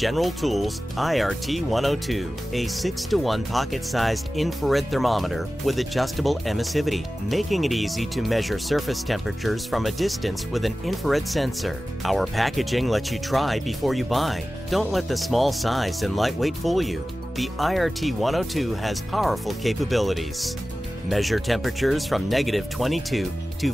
General Tools IRT 102, a 6 to 1 pocket sized infrared thermometer with adjustable emissivity, making it easy to measure surface temperatures from a distance with an infrared sensor. Our packaging lets you try before you buy. Don't let the small size and lightweight fool you. The IRT 102 has powerful capabilities. Measure temperatures from negative 22 to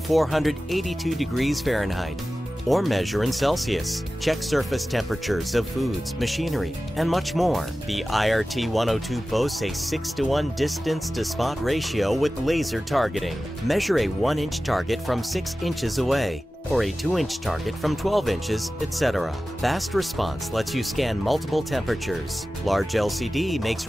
482 degrees Fahrenheit or measure in Celsius. Check surface temperatures of foods, machinery, and much more. The IRT 102 boasts a 6 to 1 distance to spot ratio with laser targeting. Measure a 1 inch target from 6 inches away or a 2 inch target from 12 inches, etc. Fast response lets you scan multiple temperatures. Large LCD makes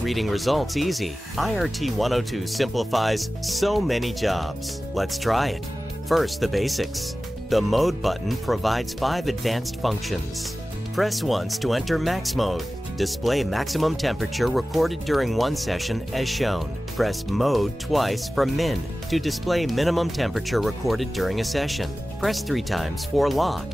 reading results easy. IRT 102 simplifies so many jobs. Let's try it. First, the basics. The Mode button provides five advanced functions. Press once to enter Max Mode. Display maximum temperature recorded during one session as shown. Press Mode twice from Min to display minimum temperature recorded during a session. Press three times for Lock.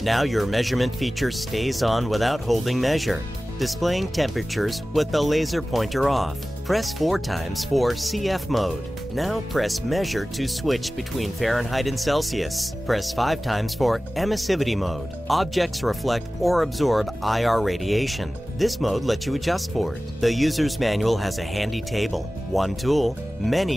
Now your measurement feature stays on without holding measure, displaying temperatures with the laser pointer off. Press four times for CF mode. Now press Measure to switch between Fahrenheit and Celsius. Press 5 times for Emissivity mode. Objects reflect or absorb IR radiation. This mode lets you adjust for it. The user's manual has a handy table, one tool, many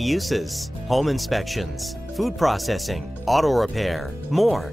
uses, home inspections, food processing, auto repair, more.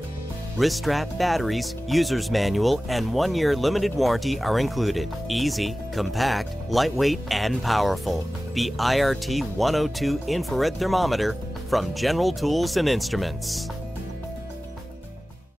Wrist strap, batteries, user's manual, and one year limited warranty are included. Easy, compact, lightweight, and powerful. The IRT 102 infrared thermometer from General Tools and Instruments.